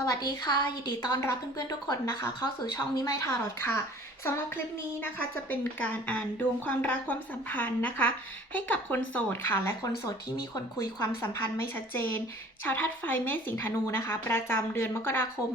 สวัสดีค่ะ ยินดีต้อนรับเพื่อนๆทุกคนนะคะ เข้าสู่ช่องมิไมทารอดค่ะสำหรับคลิปนี้นะคะจะเป็นการอ่านดวงความรักความสัมพันธ์นะคะ ให้กับคนโสดค่ะ และคนโสดที่มีคนคุยความสัมพันธ์ไม่ชัดเจน ชาวธาตุไฟเมษสิงห์ธนูนะคะ ประจำเดือนมกราคม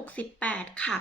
2568 ค่ะ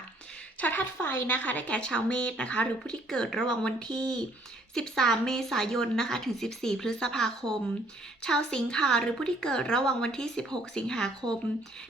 ชาวธาตุไฟนะคะ ได้แก่ชาวเมษนะคะ หรือผู้ที่เกิดระหว่างวันที่ 13 เมษายนนะคะ ถึง 14 พฤษภาคม ชาวสิงค์ค่ะ หรือผู้ที่เกิดระหว่างวันที่ 16 สิงหาคม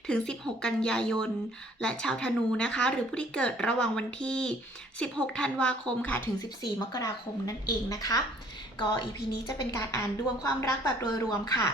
ถึง 16 กันยายน และชาวธนูนะคะ หรือผู้ที่เกิดระหว่างวันที่ 16 ธันวาคมค่ะ ถึง 14 มกราคมนั่นเองนะคะ ก็ EP นี้จะเป็นการอ่านดวงความรักแบบโดยรวมค่ะ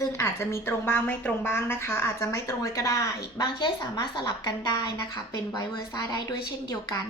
ซึ่งอาจจะมีตรงบ้างไม่ตรงบ้างนะคะ อาจจะไม่ตรงเลยก็ได้ บางเคสสามารถสลับกันได้นะคะ เป็นไวเวอร์ซ่าได้ด้วยเช่นเดียวกัน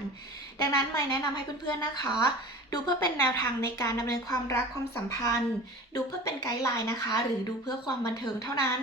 ดังนั้นไม่แนะนำให้เพื่อนๆนะคะ ดูเพื่อเป็นแนวทางในการดำเนินความรักความสัมพันธ์ ดูเพื่อเป็นไกด์ไลน์นะคะ หรือดูเพื่อความบันเทิงเท่านั้น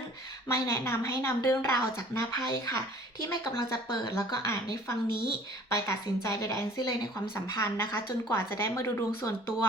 ไม่แนะนำให้นำเรื่องราวจากหน้าไพ่ค่ะ ที่ไม่กำลังจะเปิดแล้วก็อ่านในฟังนี้ ไปตัดสินใจใดๆทั้งสิ้นเลยในความสัมพันธ์นะคะ จนกว่าจะได้มาดูดวงส่วนตัว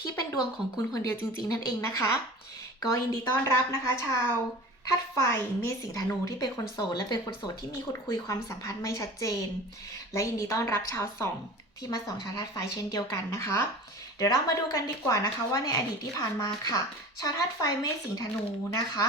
ที่เป็นดวงของคุณคนเดียวจริง ๆ นั่นเองนะคะ ก็ยินดีต้อนรับนะคะ ชาวทัดไฟเมษสิงธนูที่เป็นคนโสดและเป็นคนโสดที่มีคนคุยความสัมพันธ์ไม่ชัดเจน และยินดีต้อนรับชาวสองที่มาส่องชาวทัดไฟเช่นเดียวกันนะคะ เดี๋ยวเรามาดูกันดีกว่านะคะ ว่าในอดีตที่ผ่านมาค่ะ ชาวทัดไฟเมษสิงธนูนะคะ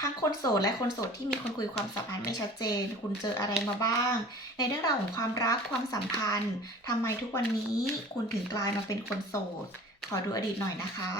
ทั้งคนโสดและคนโสดที่มีคนคุยความสัมพันธ์ไม่ชัดเจน คุณเจออะไรมาบ้าง ในเรื่องราวของความรักความสัมพันธ์ทำไมทุกวันนี้คุณถึงกลายมาเป็นคนโสด ขอดูอดีตหน่อยนะคะ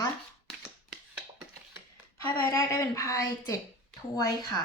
ไพ่ใบแรกได้เป็นไพ่เจ็ดถ้วยค่ะ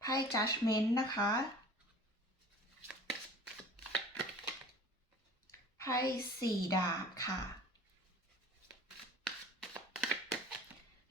ไพ่ judgment นะคะ ไพ่สี่ดาบค่ะ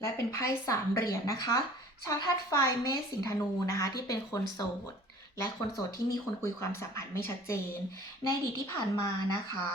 และเป็นไพ่สามเหรียญนะคะ ชาวธาตุไฟเมษสิงธนูนะคะ ที่เป็นคนโสดและคนโสดที่มีคนคุยความสัมพันธ์ไม่ชัดเจน ในอดีตที่ผ่านมานะคะ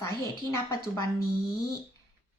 สาเหตุที่ณปัจจุบันนี้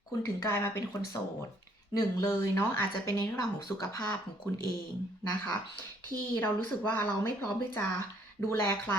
คุณถึงกลายมาเป็นคนโสดหนึ่งเลยเนาะอาจจะเป็นในเรื่องราวของสุขภาพของคุณเองนะคะ ที่เรารู้สึกว่าเราไม่พร้อมที่จะดูแลใคร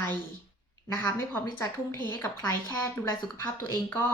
นะคะ ไม่พร้อมที่จะทุ่มเทกับใครแค่ดูแลสุขภาพตัวเองก็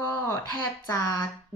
ก็แทบจะ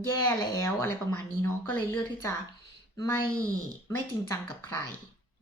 แย่แล้วอะไรประมาณนี้เนาะก็เลยเลือกที่จะไม่ไม่จริงจังกับใคร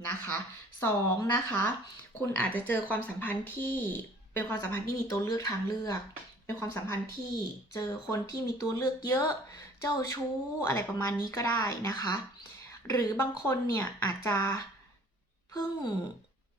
นะคะสองนะคะ คุณอาจจะเจอความสัมพันธ์ที่เป็นความสัมพันธ์ที่มีตัวเลือกทางเลือก เป็นความสัมพันธ์ที่เจอคนที่มีตัวเลือกเยอะ เจ้าชู้อะไรประมาณนี้ก็ได้นะคะ หรือบางคนเนี่ยอาจจะเพิ่ง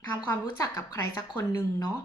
ทำความรู้จักกับใครสักคนหนึ่งเนาะ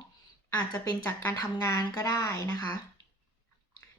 อาจจะเป็นจากการทำงานก็ได้นะคะ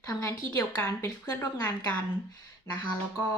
ทำงานที่เดียวกันเป็นเพื่อนร่วมงานกันนะคะ แล้วก็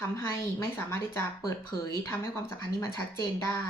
ทำให้ไม่สามารถที่จะเปิดเผยทำให้ความสัมพันธ์นี้มันชัดเจนได้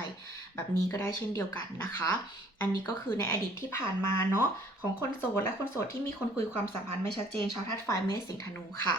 แบบนี้ก็ได้เช่นเดียวกันนะคะ อันนี้ก็คือในอดีตที่ผ่านมาเนาะของคนโสดและคนโสดที่มีคนคุยความสัมพันธ์ไม่ชัดเจนชาวธาตุไฟเมษสิงห์ธนูค่ะ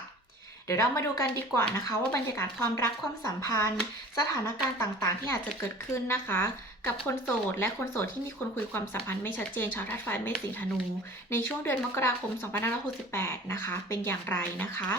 เดี๋ยวเรามาดูกันดีกว่านะคะ ว่าบรรยากาศความรักความสัมพันธ์ สถานการณ์ต่างๆ ที่อาจจะเกิดขึ้นนะคะ กับคนโสดและคนโสดที่มีคนคุยความสัมพันธ์ไม่ชัดเจนชาวธาตุไฟเมษสิงห์ธนู ในช่วงเดือนมกราคม 2568 นะคะ เป็นอย่างไรนะคะ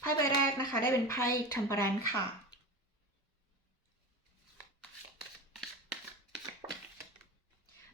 ไพ่ใบแรกนะคะ ได้เป็นไพ่ Temperance ค่ะ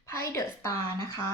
ไพ่ The Star นะคะ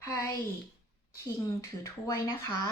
ไพ่ King ถือถ้วยนะคะ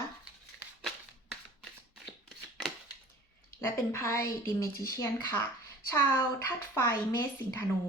และเป็นไพ่ The Magician ค่ะ ชาวทัดไฟเมษสิงธนู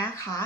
นะคะ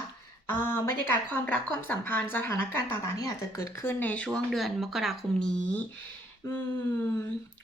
บรรยากาศความรักความสัมพันธ์สถานการณ์ต่างๆ ที่อาจจะเกิดขึ้นในช่วงเดือนมกราคมนี้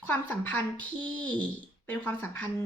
ความสัมพันธ์ที่เป็นความสัมพันธ์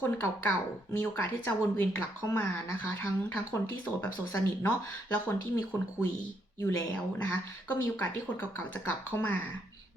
คนเก่าๆ มีโอกาสที่จะวนเวียนกลับเข้ามานะคะ ทั้งทั้งคนที่โสดแบบโสดสนิทเนาะแล้วคนที่มีคนคุยอยู่แล้วนะคะ ก็มีโอกาสที่คนเก่าๆจะกลับเข้ามา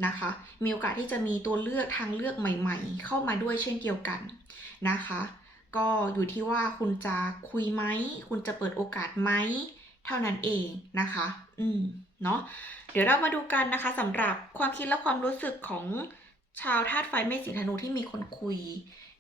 นะคะ มีโอกาสที่จะมีตัวเลือกทางเลือกใหม่ ๆ เข้ามาด้วยเช่นเดียวกันนะคะ ก็อยู่ที่ว่าคุณจะคุยไหม คุณจะเปิดโอกาสไหม เท่านั้นเองนะคะ อืม เนาะ เดี๋ยวเรามาดูกันนะคะสำหรับความคิดและความรู้สึกของชาวธาตุไฟเมษสิงธนูที่มีคนคุย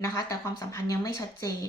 นะคะ แต่ความสัมพันธ์ยังไม่ชัดเจน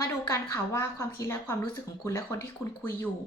มาดูกันค่ะว่าความคิดและความรู้สึกของคุณและคนที่คุณคุยอยู่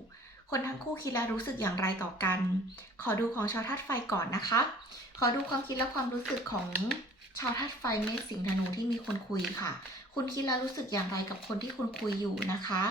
คนทั้งคู่คิดและรู้สึกอย่างไรต่อกัน ขอดูของชาวธาตุไฟก่อนนะคะ ขอดูความคิดและความรู้สึกของ ชาวธาตุไฟเมษสิงห์ธนูที่มีคนคุยค่ะ คุณคิดและรู้สึกอย่างไรกับคนที่คุณคุยอยู่นะคะ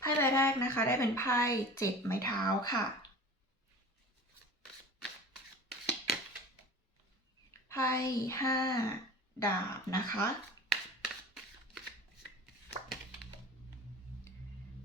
ไพ่ใบแรกนะคะ ได้เป็นไพ่เจ็ดไม้เท้าค่ะไพ่ห้าดาบนะคะ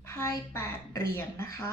ไพ่แปดเหรียญนะคะ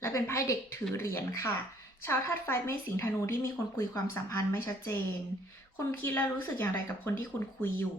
และเป็นไพ่เด็กถือเหรียญค่ะ ชาวธาตุไฟเมษสิงธนูที่มีคนคุยความสัมพันธ์ไม่ชัดเจน คุณคิดแล้วรู้สึกอย่างไรกับคนที่คุณคุยอยู่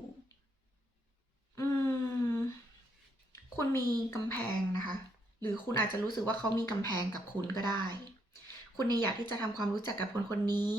อืม คุณมีกำแพงนะคะ หรือคุณอาจจะรู้สึกว่าเขามีกำแพงกับคุณก็ได้ คุณยังอยากที่จะทำความรู้จักกับคนคนนี้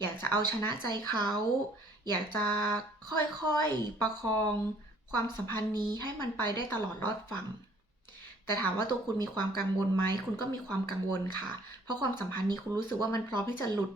อยากจะเอาชนะใจเขา อยากจะค่อยๆประคองความสัมพันธ์นี้ให้มันไปได้ตลอดรอดฝั่ง แต่ถามว่าตัวคุณมีความกังวลไหม คุณก็มีความกังวลค่ะ เพราะความสัมพันธ์นี้คุณรู้สึกว่ามันพร้อมที่จะหลุด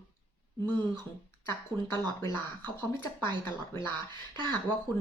มือของจากคุณตลอดเวลา เขาพร้อมที่จะไปตลอดเวลา ถ้าหากว่าคุณ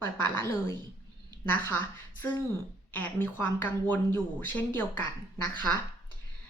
ปล่อยปละละเลยนะคะ ซึ่งแอบมีความกังวลอยู่เช่นเดียวกันนะคะ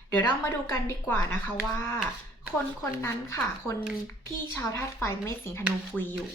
เดี๋ยวเรามาดูกันดีกว่านะคะว่า คนคนนั้นค่ะ คนที่ชาวธาตุไฟเมษสิงห์ธนูคุยอยู่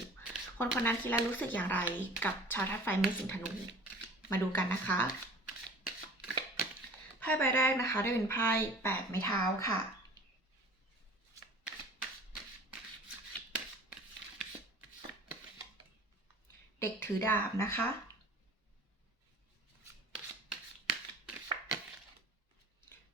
คนคนนั้นคิดแล้วรู้สึกอย่างไรกับชาวธาตุไฟเมษสิงห์ธนู มาดูกันนะคะ พ่ใบแรกนะคะได้เป็นไพ่แปดไม้เท้าค่ะเด็กถือดาบนะคะ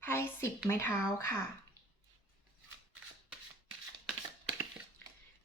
ไพ่สิบไม้เท้าค่ะ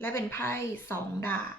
และเป็นไพ่สองดาบ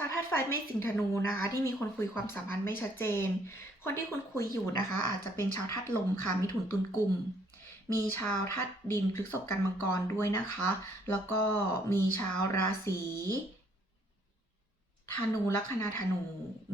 ชาวธาตุไฟเมษสิงธนูนะคะ ที่มีคนคุยความสัมพันธ์ไม่ชัดเจน คนที่คุณคุยอยู่นะคะ อาจจะเป็นชาวธาตุลมค่ะมิถุนตุลกลุ่ม มีชาวธาตุดินพฤษภกันมังกรด้วยนะคะ แล้วก็มีชาวราศีธนูลัคนาธนู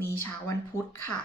มีชาววันพุธค่ะ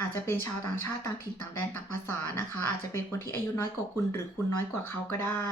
อาจจะเป็นชาวต่างชาติต่างถิ่นต่างแดนต่างภาษานะคะ อาจจะเป็นคนที่อายุน้อยกว่าคุณหรือคุณน้อยกว่าเขาก็ได้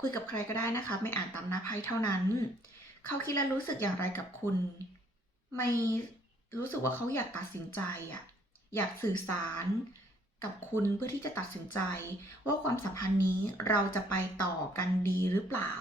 คุยกับใครก็ได้นะคะ ไม่อ่านตามหน้าไพ่เท่านั้น เขาคิดและรู้สึกอย่างไรกับคุณ ไม่รู้สึกว่าเขาอยากตัดสินใจอะอยากสื่อสารกับคุณเพื่อที่จะตัดสินใจ ว่าความสัมพันธ์นี้เราจะไปต่อกันดีหรือเปล่า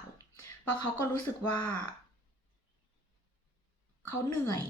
เพราะเขาก็รู้สึกว่า เขาเหนื่อย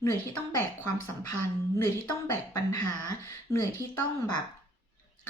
เหนื่อยที่ต้องแบกความสัมพันธ์ เหนื่อยที่ต้องแบกปัญหา เหนื่อยที่ต้องแบบ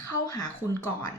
เข้าหาคุณก่อน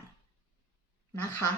นะคะ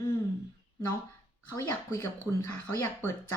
อืม เนาะ เขาอยากคุยกับคุณค่ะ เขาอยากเปิดใจ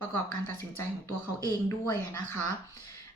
ประกอบการตัดสินใจของตัวเขาเองด้วยนะคะ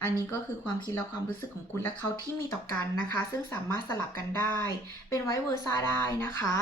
อันนี้ก็คือความคิดและความรู้สึกของคุณและเขาที่มีต่อกันนะคะ ซึ่งสามารถสลับกันได้ เป็นไวเวอร์ซ่าได้นะคะ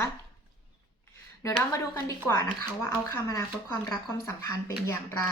เดี๋ยวเรามาดูกันดีกว่านะคะ ว่าเอาคำอนาคตความรักความสัมพันธ์เป็นอย่างไร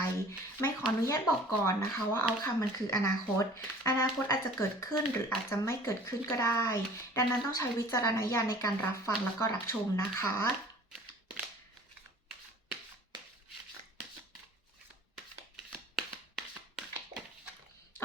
ไม่ขออนุญาตบอกก่อนนะคะ ว่าเอาคำมันคืออนาคต อนาคตอาจจะเกิดขึ้นหรืออาจจะไม่เกิดขึ้นก็ได้ ดังนั้นต้องใช้วิจารณญาณในการรับฟังแล้วก็รับชมนะคะ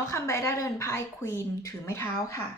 ้องคำใบได้เดินไพ่ควีนถือไม้เท้าค่ะ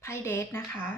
ไพ่เดทนะคะ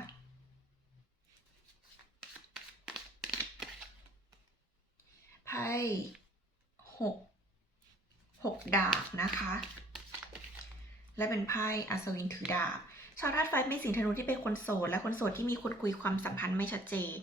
ไพ่หกหกดาบนะคะ และเป็นไพ่อัศวินถือดาบชาวธาตุไฟไม่สิงห์ธนูที่เป็นคนโสด และคนโสดที่มีคนคุยความสัมพันธ์ไม่ชัดเจน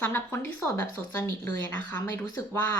สำหรับคนที่โสดแบบโสดสนิทเลยนะคะ ไม่รู้สึกว่า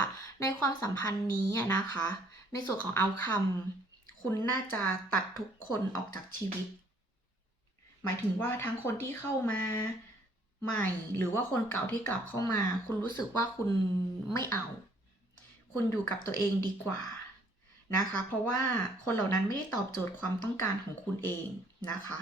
ในความสัมพันธ์นี้นะคะ ในส่วนของเอาคำคุณน่าจะตัดทุกคนออกจากชีวิต หมายถึงว่าทั้งคนที่เข้ามาใหม่ หรือว่าคนเก่าที่กลับเข้ามา คุณรู้สึกว่าคุณไม่เอา คุณอยู่กับตัวเองดีกว่า นะคะ เพราะว่าคนเหล่านั้นไม่ได้ตอบโจทย์ความต้องการของคุณเองนะคะ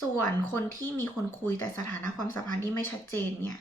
ส่วนคนที่มีคนคุยแต่สถานะความสัมพันธ์ที่ไม่ชัดเจนเนี่ย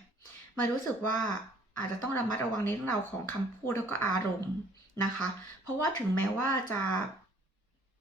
มารู้สึกว่าอาจจะต้องระมัดระวังในเรื่องราวของคำพูดแล้วก็อารมณ์นะคะ เพราะว่าถึงแม้ว่าจะ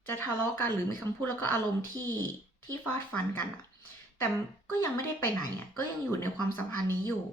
จะทะเลาะกันหรือมีคำพูดแล้วก็อารมณ์ที่ที่ฟาดฟันกันอะแต่ก็ยังไม่ได้ไปไหนอะก็ยังอยู่ในความสัมพันธ์นี้อยู่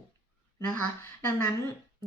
นะคะ ดังนั้น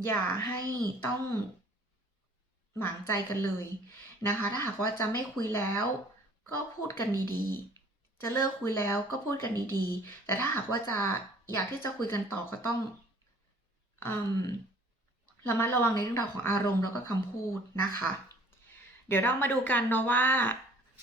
อย่าให้ต้อง หมางใจกันเลยนะคะ ถ้าหากว่าจะไม่คุยแล้วก็พูดกันดีๆ จะเลิกคุยแล้วก็พูดกันดีๆ แต่ถ้าหากว่าจะอยากที่จะคุยกันต่อก็ต้องอระมัดระวังในเรื่องราวของอารมณ์แล้วก็คำพูดนะคะ เดี๋ยวเรามาดูกันเนาะว่า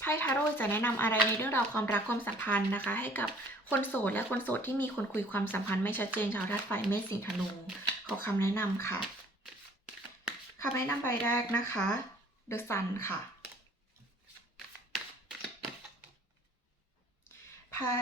ไพ่ทาโร่จะแนะนำอะไรในเรื่องราวความรักความสัมพันธ์นะคะ ให้กับคนโสดและคนโสดที่มีคนคุยความสัมพันธ์ไม่ชัดเจนชาวธาตุไฟเมษสิงห์ธนูขอคำแนะนำค่ะ คำแนะนำใบแรกนะคะ The Sun ค่ะ ไพ่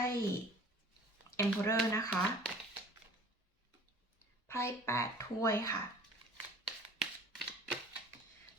Emperor นะคะ ไพ่แปดถ้วยค่ะ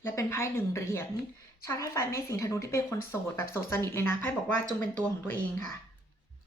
และเป็นไพ่หนึ่งเหรียญ ชาวธาตุไฟเมษสิงธนูที่เป็นคนโสดแบบโสดสนิทเลยนะ ไพ่บอกว่าจงเป็นตัวของตัวเองค่ะ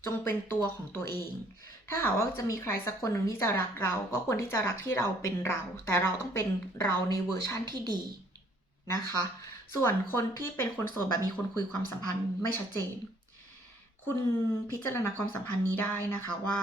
จงเป็นตัวของตัวเอง ถ้าหากว่าจะมีใครสักคนหนึ่งที่จะรักเรา ก็ควรที่จะรักที่เราเป็นเรา แต่เราต้องเป็นเราในเวอร์ชั่นที่ดีนะคะ ส่วนคนที่เป็นคนโสดแบบมีคนคุยความสัมพันธ์ไม่ชัดเจน คุณพิจารณาความสัมพันธ์นี้ได้นะคะว่า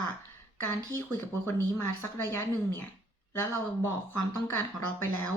การที่คุยกับคนคนนี้มาสักระยะหนึ่งเนี่ย แล้วเราบอกความต้องการของเราไปแล้ว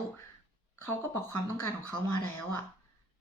เขาก็บอกความต้องการของเขามาแล้วอะ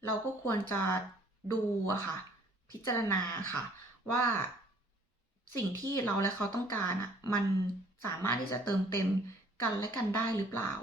เราก็ควรจะดูอะค่ะ พิจารณาค่ะ ว่า สิ่งที่เราและเขาต้องการอะมันสามารถที่จะเติมเต็มกันและกันได้หรือเปล่า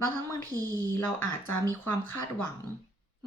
บางครั้งบางทีเราอาจจะมีความคาดหวัง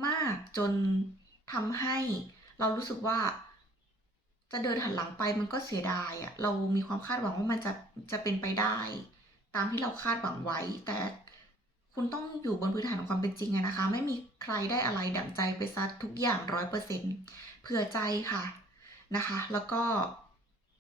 มากจนทำให้เรารู้สึกว่า จะเดินหันหลังไปมันก็เสียดายอะเรามีความคาดหวังว่ามันจะจะเป็นไปได้ ตามที่เราคาดหวังไว้ แต่คุณต้องอยู่บนพื้นฐานของความเป็นจริงอะนะคะ ไม่มีใครได้อะไรดั่งใจไปซะทุกอย่างร้อยเปอร์เซ็นต์เผื่อใจค่ะนะคะ แล้วก็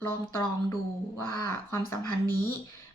ลองตรองดูว่าความสัมพันธ์นี้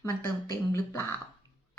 มันเติมเต็มหรือเปล่า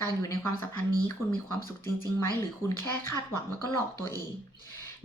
การอยู่ในความสัมพันธ์นี้คุณมีความสุขจริงๆไหมหรือคุณแค่คาดหวังแล้วก็หลอกตัวเอง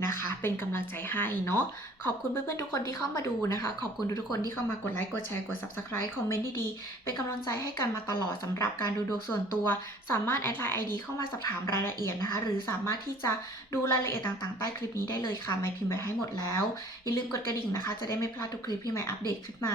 นะคะ เป็นกำลังใจให้เนาะขอบคุณเพื่อนๆทุกคนที่เข้ามาดูนะคะ ขอบคุณทุกคนที่เข้ามากดไลค์กดแชร์กด subscribe คอมเมนต์ดีๆเป็นกำลังใจให้กันมาตลอดสำหรับการดูดวงส่วนตัว สามารถแอดไลน์ ID เข้ามาสอบถามรายละเอียดนะคะ หรือสามารถที่จะดูรายละเอียดต่างๆใต้คลิปนี้ได้เลยค่ะไม่พิมพ์ไปให้หมดแล้วอย่าลืมกดกระดิ่งนะคะ จะได้ไม่พลาดทุกคลิปที่ไม่อัปเดตขึ้นมา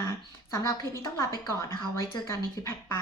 สำหรับคลิปนี้ต้องลาไปก่อนนะคะ ไว้เจอกันในคลิปถัดไป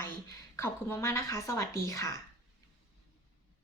ขอบคุณมากๆนะคะ สวัสดีค่ะ